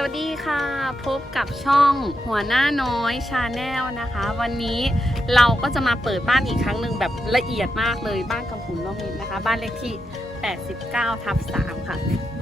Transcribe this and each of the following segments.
สวัสดีค่ะ พบกับช่องหัวหน้าน้อยชาแนลนะคะ วันนี้เราก็จะมาเปิดบ้านอีกครั้งหนึ่งแบบละเอียดมากเลยบ้านกำพุนร่มมิตรนะคะ บ้านเลขที่ 89ทับ3ค่ะ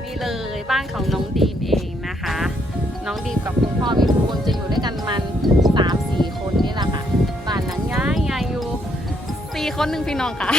นี่เลยบ้านของน้องดีมเองนะคะ น้องดีมกับคุณพ่อวิทูลจะอยู่ด้วยกันมัน 3 4 คนนี่แหละค่ะบ้านหลังย้ายยายอยู่ 4 คนหนึ่งพี่น้องค่ะ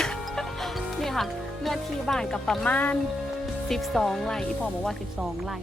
นี่ค่ะเนื้อที่บ้านกับประมาณ 12ไร่อีพ่อบอกว่า 12ไร่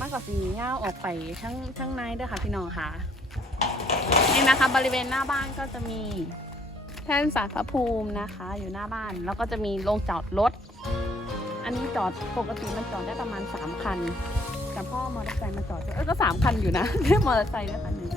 มากกว่าสีเงาออกไปทั้งทั้งในด้วยค่ะพี่น้องค่ะนี่นะคะ บริเวณหน้าบ้านก็จะมีแท่นสารพระภูมินะคะ อยู่หน้าบ้านแล้วก็จะมีโรงจอดรถ อันนี้จอดปกติมันจอดได้ประมาณ3คันแต่พ่อมอเตอร์ไซค์มาจอดด้วยเออก็3คันอยู่นะได้มอเตอร์ไซค์ด้วคันหนึ่ง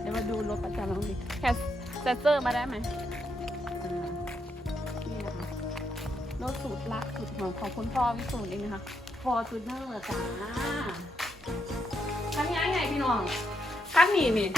เดี๋ยวมาดูรถประจำน้องดิแคสเซอร์มาได้ไหมนี่นะคะรถสูตรลักสุดของของคุณพ่อวิสูตรเองนะคะ ฟอร์จูเนอร์จ้าคันนี้ไงพี่น้องคันนี้นี่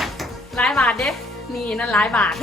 หลายบาทเด้นี่นั่นหลายบาท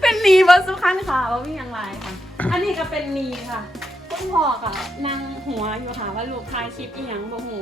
เป็นนีเบอร์สุขันค่ะว่ามีอย่างไรค่ะ อันนี้ก็เป็นนีค่ะคุณพ่อค่ะนั่งหัวอยู่ค่ะว่าลูกทายคลิปอีหยังบ่หู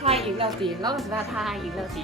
ทายอีกแล้วสิแล้วก็จะทายอีกแล้วสิ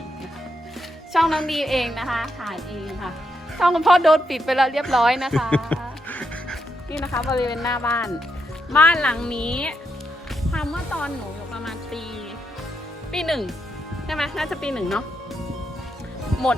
ช่องน้องดีเองนะคะ ถ่ายเองค่ะ ช่องคุณพ่อโดนปิดไปแล้วเรียบร้อยนะคะ นี่นะคะบริเวณหน้าบ้าน บ้านหลังนี้ทำเมื่อตอนหนูอยู่ประมาณปี ปีหนึ่งใช่ไหมน่าจะปีหนึ่งเนาะหมด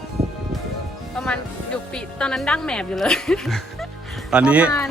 ประมาณอยู่ปีตอนนั้นดั้งแหมบอยู่เลย ตอนนี้ ประมาณ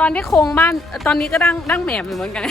ตอนที่โครงบ้านเอ่อตอนนี้ก็ดั้งดั้งแหมบอยู่เหมือนกัน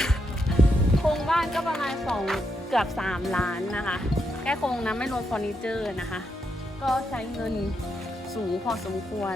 โครงบ้านก็ประมาณสองเกือบสามล้านนะคะ แค่โครงนะไม่รวมเฟอร์นิเจอร์นะคะ ก็ใช้เงินสูงพอสมควร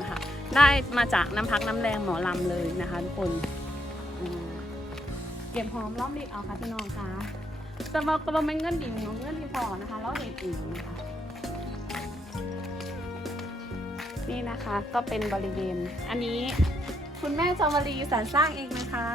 นะคะ ได้มาจากน้ำพักน้ำแรงหมอลำเลยนะคะทุกคนอืมเก็บหอมรอบดีเอาค่ะพี่น้องคะแต่ว่ากระเป็นเงินดีของเงินดีพอนะคะแล้วเห็ดอีกนะคะนี่นะคะก็เป็นบริเวณ อันนี้คุณแม่จาวรีสรรสร้างเองนะคะ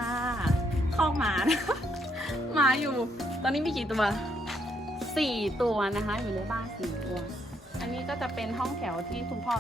ข้องหมานะหมาอยู่ ตอนนี้มีกี่ตัวสี่ตัวนะคะ อยู่ในบ้านสี่ตัว อันนี้ก็จะเป็นห้องแถวที่คุณพ่อ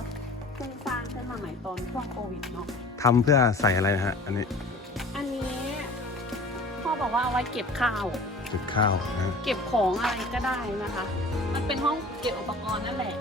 เพิ่งสร้างขึ้นมาใหม่ตอนช่วงโควิดเนาะทำเพื่อใส่อะไรนะฮะ อันนี้ บอกว่าเอาไว้เก็บข้าวจุดข้าวนะฮะเก็บของอะไรก็ได้นะคะ มันเป็นห้องเก็บอุปกรณ์นั่นแหละ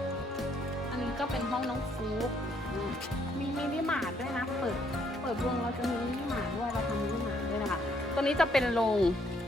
อันนี้ก็เป็นห้องน้องฟูกอืมมีมินิมาร์ทด้วยนะ เปิด เปิดวงเราจะมีมินิมาร์ทด้วย เราทำมินิมาร์ทด้วยนะคะ ตัวนี้จะเป็นโรง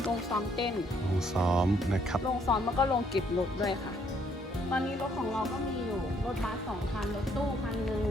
โรงซ้อมเต้น ลงซ้อมนะครับโรงซ้อมแล้วก็โรงเก็บรถด้วยค่ะ ตอนนี้รถของเราก็มีอยู่ รถบัสสองคัน รถตู้คันหนึ่ง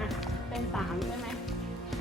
อะ เป็นสามใช่ไหม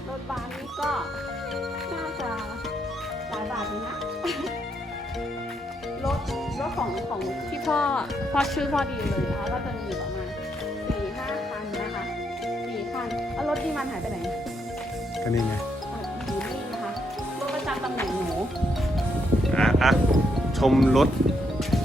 รถบัสนี่ก็น่าจะหลายบาทอยู่นะรถรถของของที่พ่อพ่อชื่อพ่อดีเลยนะคะก็จะมีอยู่ประมาณสี่ห้าคันนะคะสี่คันแล้วรถที่มันหายไปไหนก็นี่ไงอะอยู่นี่นะคะรถประจำตำแหน่งหนูอะอะชมรถ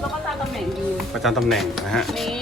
รถประจำตำแหน่งดีประจำตำแหน่งนะฮะ นี่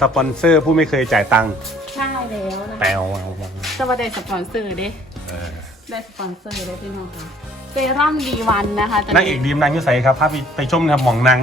สปอนเซอร์ผู้ไม่เคยจ่ายตังค์ใช่แล้วนะแปลคะวเอาเอาจะมาได้สปอนเซอร์ดิเออ ได้สปอนเซอร์ได้พี่น้องค่ะ เซรั่มดีวันนะคะตนางเอกดีมนางอยุใสครับพาไปไปชมนะครับหมองนาง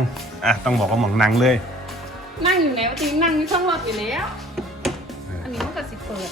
อะต้องบอกว่าหมองนางเลย นั่งอยู่ไหนวะจริงนั่งอยู่ช่องรถอยู่แล้วเอออันนี้มันก็สิเปิด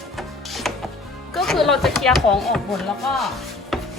ก็คือเราจะเคลียร์ของออกบนแล้วก็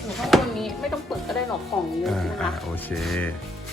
อยู่ข้างบนนี้ไม่ต้องเปิดก็ได้หรอกของเยอะอ่านะอะคะ โอเค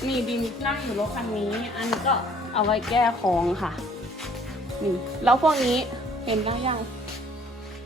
นี่ดีนิดนั่งอยู่รถคันนี้ อันนี้ก็เอาไว้แก้ของค่ะ นี่ แล้วพวกนี้เห็นแล้วยัง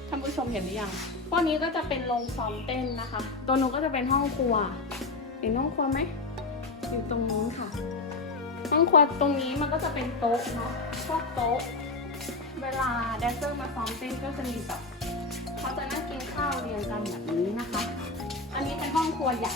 ท่านผู้ชมเห็นหรือยัง พวกนี้ก็จะเป็นโรงซ้อมเต้นนะคะ ตัวนู้นก็จะเป็นห้องครัว เห็นห้องครัวไหม อยู่ตรงนู้นค่ะ ห้องครัวตรงนี้มันก็จะเป็นโต๊ะเนาะ พวกโต๊ะ เวลาแดนเซอร์มาซ้อมเต้นก็จะมีแบบเขาจะนั่งกินข้าวเรียงกันแบบนี้นะคะ อันนี้เป็นห้องครัวใหญ่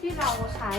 ที่เราใช้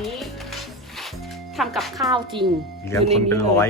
ทำกับข้าวจริงเลี้ยงคนเป็นร้อย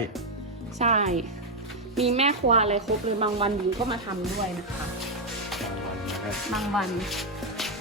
ใช่ มีแม่ครัวอะไรครบเลยบางวันหญิงก็มาทำด้วยนะคะ บางวัน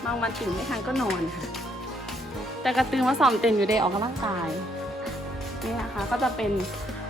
บางวันตื่นไม่ทันก็นอนค่ะ แต่กระตือมาซ้อมเต้นอยู่ได้ออกกำลังกายนี่นะคะ ก็จะเป็น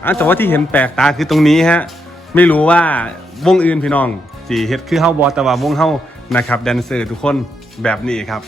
อะแต่ว่าที่เห็นแปลกตาคือตรงนี้ฮะ ไม่รู้ว่าวงอื่นพี่น้องสีเฮ็ดคือเฮาบอแต่ว่าวงเฮานะครับแดนเซอร์ทุกคนแบบนี้ครับ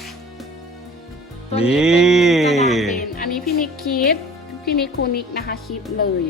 ตัวนี่ เป็นกระดาษเป็นอันนี้พี่นิกคิด พี่นิกครูนิกนะคะ คิดเลย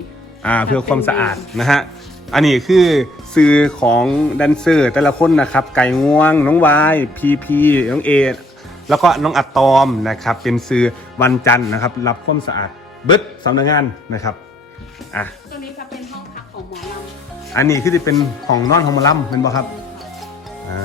อ่าเพื่อความสะอาดนะฮะอันนี้คือซื้อของแดนเซอร์แต่ละคนนะครับ ไก่ง่วง น้องวายพีพีน้องเอแล้วก็น้องอะตอมนะครับ เป็นซื้อวันจันทร์นะครับ รับความสะอาดเบิดสำนักงานนะครับอะตัวนี้จะเป็นห้องพักของหมอลำอันนี้คือจะเป็นของนอนของหมอลำเป็นบ่ครับอ่า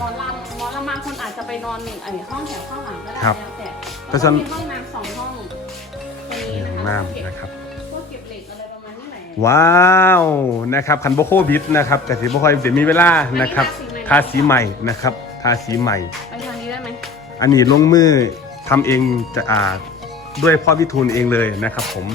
หมอลำหมอลำบางคนอาจจะไปนอนหนึ่งไอ้ห้องแถวข้างหลังก็ได้ครับแล้วแต่แต่ส่วนมีห้องน้ำสองห้องตัวนี้ห้องนะคะน้ำเก็บนะครับ ว้าวนะครับคันโบโควิดนะครับแต่สิบ่ค่อยเดี๋ยวมีเวลานะครับทาสีใหม่นะครับทาสีใหม่ ไปทางนี้ได้ไหมอันนี้ลงมือทำเองจะอ่าด้วยพ่อพิทูลเองเลยนะครับ ผม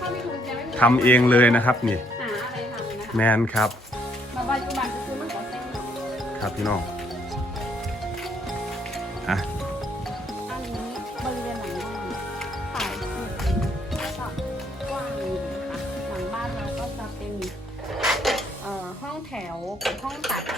ถ้าไม่ถูกจะไม่มีทำเองเลยนะครับนี่หาอะไรทำนะคะแมนครับมาบ้านยุบันก็คือมันขอเส้นเนาะครับพี่น้องอะ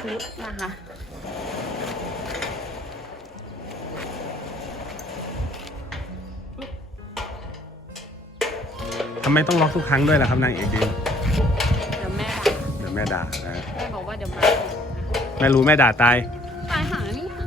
ชุดนะคะ ทำไมต้องล็อกทุกครั้งด้วยล่ะครับนางเอกดีเดี๋ยวแม่ด่าเดี๋ยวแม่ด่านะแม่บอกว่าเดี๋ยวมาแม่รู้แม่ด่าตายตายหานี่ค่ะ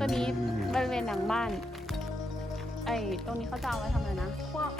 ตัวนี้บริเวณหลังบ้าน ไอ้ตรงนี้เขาจะเอาไว้ทำอะไรนะพวก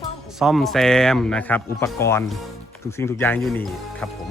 พวกปกรณ์ซ่อมแซมนะครับ อุปกรณ์ทุกสิ่งทุกอย่างอยู่นี่ครับผม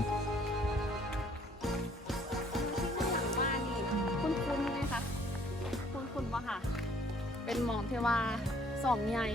องใหญ่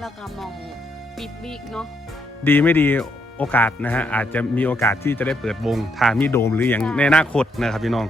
แล้วก็หมองปิดบิ๊กเนาะดีไม่ดีโอกาสนะฮะอาจจะมีโอกาสที่จะได้เปิดวงทางมีโดมหรืออย่างในอนาคตนะครับพี่น้อง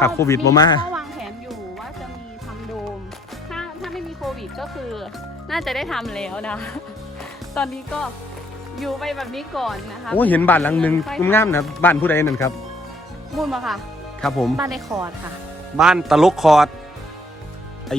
ถ้าโควิดบ่มาก็วางแผนอยู่ว่าจะมีทำโดม ถ้าถ้าไม่มีโควิดก็คือน่าจะได้ทำแล้วนะ ตอนนี้ก็อยู่ไปแบบนี้ก่อนนะคะโอ้เห็นบ้านหลังหนึ่งงามๆนะบ้านผู้ใดนั่นครับมุ่นมาค่ะ ครับผมบ้านในคอร์ดค่ะ บ้านตลกคอร์ดไอ้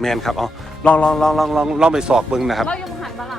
แมนครับเอาลองลองลองลองลองลองไปสอกเบิ้งนะครับ เรายังหันมาล่ะ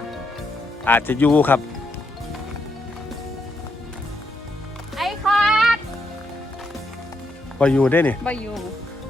อาจจะอยู่ครับ ไอ้คอร์ดบอยู่ได้นี่บายู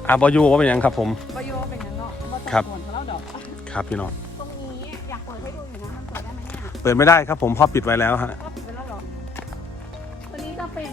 อะบอยู่ว่าเป็นหยังครับผม บายูเป็นยังเนาะว่าจะครับสวนเขาแล้วดอก ครับพี่น้องตรงนี้อยากเปิดให้ดูอยู่นะมันเปิดได้ไหมเนี่ยเปิดไม่ได้ครับผมเพ่อปิดไว้แล้วฮะก็ปิดไปแล้วเหรอตัวนี้จะเป็น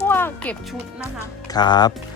พวกเก็บชุดนะคะ ครับเก็บชุดเก็บ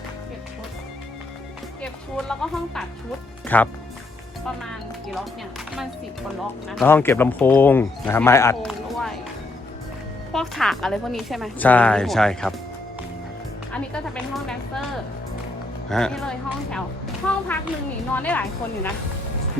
ชุดแล้วก็ห้องตัดชุดครับประมาณกี่ล็อกเนี่ยมันสิบกว่าล็อกนะแล้วห้องเก็บลำโพงนะครับไม้อัด โครงด้วยพวกฉากอะไรพวกนี้ใช่ไหมใช่ใช่ครับอันนี้ก็จะเป็นห้องแดนเซอร์ฮะนี่เลยห้องแถว ห้องพักหนึ่งนี่นอนได้หลายคนอยู่นะ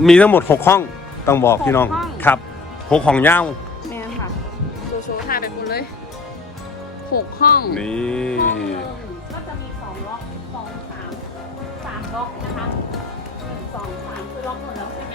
มีทั้งหมด 6 ห้องต้องบอกพี่น้องหกห้อง ครับหกห้องยาวแม่ค่ะดูโชว์ถ่ายไปหมดเลยหกห้องนี่ห้องหนึ่ง ล็อกหมดแล้วใช่ไหม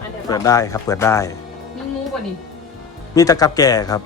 อะเดี๋ยวเปิดได้ครับ เปิดได้ มีงูกว่าดิมีแตะกับแก่ครับ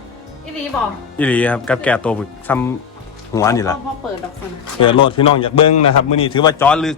อีรีบอกอีหลีครับกับแก่ตัวบึกซ้ำหัวนี่แหละพอเปิดดอกฟันเปิดโลดพี่น้องอยากเบิ้งนะครับมื้อนี้ถือว่าจอลึก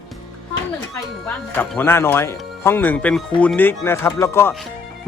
ห้องหนึ่งใครอยู่บ้างกับหัวหน้าน้อย ห้องหนึ่งเป็นครูนิกนะครับ แล้วก็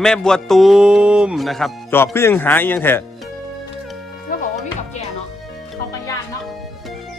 แม่บัวตูมนะครับ จอบคือยังหาอีกยังแท้ก็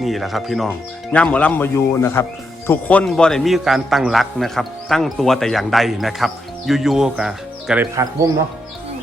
นี่แหละครับ พี่น้องย่ามหมอลำมาอยู่นะครับ ทุกคนบ่ได้มีการตั้งหลักนะครับ ตั้งตัวแต่อย่างใดนะครับอยู่ๆก็ก็ได้พักวงเนาะ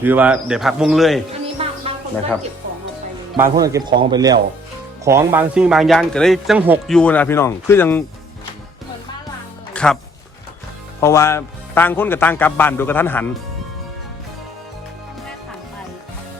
หรือว่าได้พักวงเลย อันนี้บางบางคนนะครับก็เก็บของออกไปเลยบางคนก็เก็บของไปแล้ว ของบางสิ่งบางอย่างก็ได้จังหกอยู่นะพี่น้องคือยังเหมือนบ้านรางเลยครับ เพราะว่าต่างคนกับต่างกลับบ้านโดยกระทันหัน ห้องแรกผ่านไป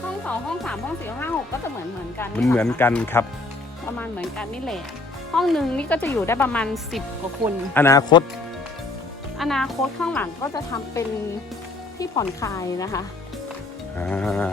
ห้องสองห้องสามห้องสี่ห้องห้าหกก็จะเหมือนเหมือนกันมันเหมือนกันครับ ประมาณเหมือนกันนี่แหละ ห้องหนึ่งนี่ก็จะอยู่ได้ประมาณสิบกว่าคน อนาคต อนาคตข้างหลังก็จะทำเป็นที่ผ่อนคลายนะคะ อ่า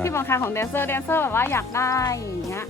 ที่ผ่อนคลายของแดนเซอร์แดนเซอร์แบบว่าอยากได้อย่างเงี้ย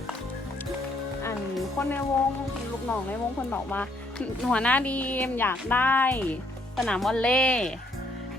อันคนในวงลูกน้องในวงคนบอกว่าหัวหน้าดีมอยากได้ สนามวอลเล่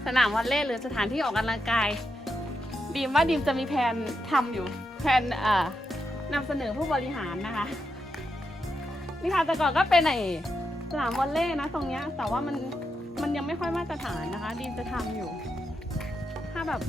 สนามวอลเล่หรือสถานที่ออกกำลังกาย ดีมว่าดีมจะมีแผนทำอยู่แผนเอ่อนำเสนอผู้บริหารนะคะ นี่ค่ะแต่ก่อนก็เป็นไอสนามวอลเล่นะตรงเนี้ย แต่ว่ามันมันยังไม่ค่อยมาตรฐานนะคะ ดีมจะทำอยู่ ถ้าแบบ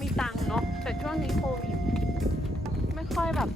มีตังค์เนาะแต่ช่วงนี้โควิดไม่ค่อยแบบ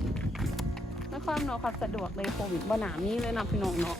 ไม่ค่อยอำนวยความสะดวกเลยโควิดบ่หนามีเลยนะพี่น้องเนาะ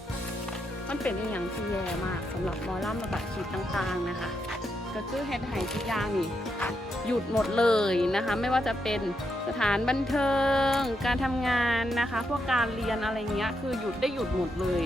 มันเป็นอย่างที่แย่มากสำหรับมอล่ำระบาดขีดต่างๆนะคะ ก็คือเฮ็ดไห้ทุกอย่างนี่หยุดหมดเลยนะคะ ไม่ว่าจะเป็นสถานบันเทิง การทำงานนะคะ พวกการเรียนอะไรเงี้ย คือหยุดได้หยุดหมดเลย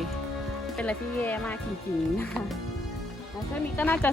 เป็นอะไรที่แย่มากจริงๆนะคะแล้วช่วงนี้ก็น่าจะ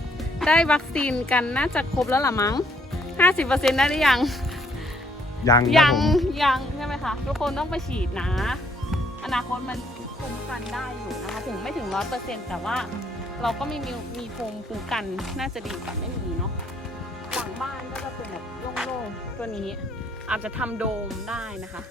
ได้วัคซีนกันน่าจะครบแล้วล่ะมั้ง 50%ได้หรือยัง ยังครับยังผมยังใช่ไหมคะ ทุกคนต้องไปฉีดนะ อนาคตมันคุ้มกันได้อยู่นะคะ ถึงไม่ถึงร้อยเปอร์เซ็นแต่ว่า เราก็มีมีมีภูมิคุ้มกันน่าจะดีกว่าไม่มีเนาะหลังบ้านก็จะเป็นแบบโล่งๆตัวนี้อาจจะทำโดมได้นะคะ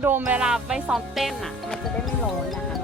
โดมเวลาไปซ้อมเต้นอะ มันจะได้ไม่ร้อนนะคะ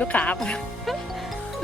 ลูกค้า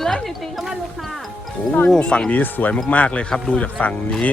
เลยจริงๆก็มาลูกค้าโอ้ตอนนี้ฝั่งนี้สวยมากๆเลยครับ ดูจากฝั่งนี้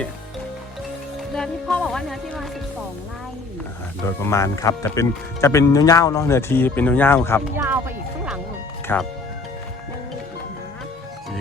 เนื้อที่พ่อบอกว่าเนื้อที่มา12ไร่อ่าโดยประมาณครับ แต่เป็นจะเป็นยาวๆเนาะเนื้อทีเป็นยาวๆครับยาวไปอีกข้างหลังนู่นครับยังมีอีกนะ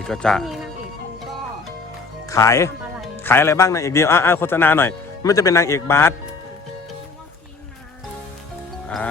นี่ก็จะนี่นางเอกคุณก็ขายทำอะไรขายอะไรบ้างนางเอกเดียวอะอะโฆษณาหน่อยไม่จะเป็นนางเอกบาสว่าทีมนะอ่า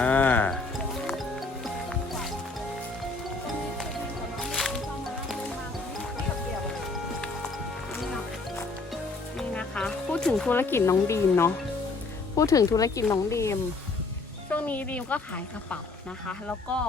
นี่นะคะ พูดถึงธุรกิจน้องดีมเนาะพูดถึงธุรกิจน้องดีมช่วงนี้ดีมก็ขายกระเป๋านะคะ แล้วก็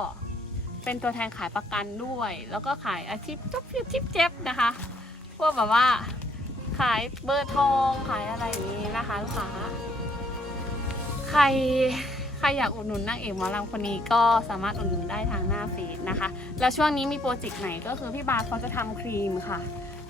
เป็นตัวแทนขายประกันด้วย แล้วก็ขายอาชีพจ๊บชิปเจ็บนะคะ พวกแบบว่าขายเบอร์ทองขายอะไรอย่างนี้นะคะลูกค้าใครใครอยากอุดหนุนนางเอกหมอลำคนนี้ก็สามารถอุดหนุนได้ทางหน้าเฟซนะคะ แล้วช่วงนี้มีโปรเจกต์ไหนก็คือพี่บาสเขาจะทำครีมค่ะ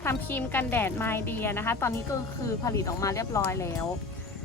ทำครีมกันแดดไมเดียนะคะ ตอนนี้ก็คือผลิตออกมาเรียบร้อยแล้ว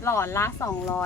หลอดละ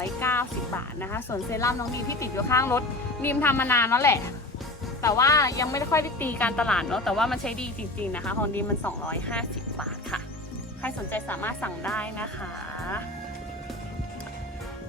290 บาทนะคะ ส่วนเซรั่มน้องดีมที่ติดอยู่ข้างรถดีมทำมานานแล้วแหละ แต่ว่ายังไม่ได้ค่อยได้ตีการตลาดเนาะแต่ว่ามันใช้ดีจริงๆนะคะของดีมมัน 250 บาทค่ะ ใครสนใจสามารถสั่งได้นะคะ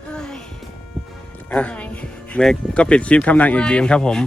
เฮ้ยอะเหนื่อยเมกก็ปิดคลิปคำนางเอกดีมครับผม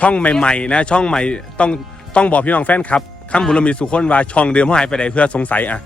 ช่องใหม่ๆนะ ช่องใหม่ต้องต้องบอกพี่น้องแฟนครับคำบุรมีสุคนว่าช่องเดิมเขาหายไปไหนเพื่อสงสัยอะ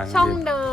ะช่องเดิม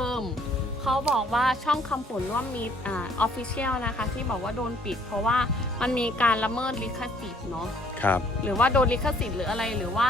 เขาบอกว่าช่องคำผุนร่วมมิตรอ่าออฟฟิเชียลนะคะ ที่บอกว่าโดนปิด เพราะว่ามันมีการละเมิดลิขสิทธิ์เนาะครับ หรือว่าโดนลิขสิทธิ์หรืออะไรหรือว่า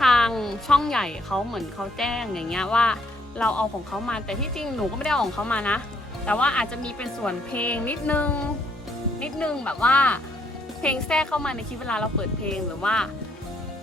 ทางช่องใหญ่เขาเหมือนเขาแจ้งอย่างเงี้ยว่าเราเอาของเขามาแต่ที่จริงหนูก็ไม่ได้เอาของเขามานะ แต่ว่าอาจจะมีเป็นส่วนเพลงนิดนึงนิดนึงแบบว่าเพลงแทรกเข้ามาในคลิปเวลาเราเปิดเพลงหรือว่า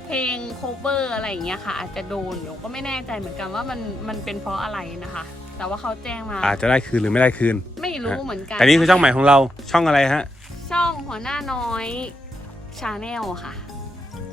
เพลงโคเวอร์อะไรอย่างเงี้ยค่ะ อาจจะโดนหนูก็ไม่แน่ใจเหมือนกันว่ามันมันเป็นเพราะอะไรนะคะ แต่ว่าเขาแจ้งมา อาจจะได้คืนหรือไม่ได้คืน ไม่รู้เหมือนกันแต่นี่คือช่องใหม่ของเราช่องอะไรฮะ ช่องหัวหน้าน้อยชาแนลค่ะ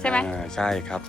ใช่ไหมอ่าใช่ครับ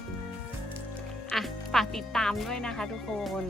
อะฝากติดตามด้วยนะคะทุกคน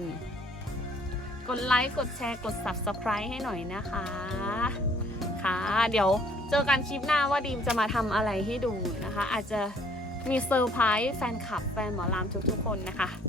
กดไลค์กดแชร์กด subscribe ให้หน่อยนะคะ ค่ะ เดี๋ยวเจอกันคลิปหน้าว่าดีมจะมาทำอะไรให้ดูนะคะ อาจจะมีเซอร์ไพรส์แฟนคลับแฟนหมอลำทุกๆคนนะคะอ่า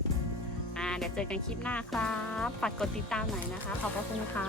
เดี๋ยวเจอกันคลิปหน้าครับ ฝากกดติดตามหน่อยนะคะ ขอบพระคุณค่ะ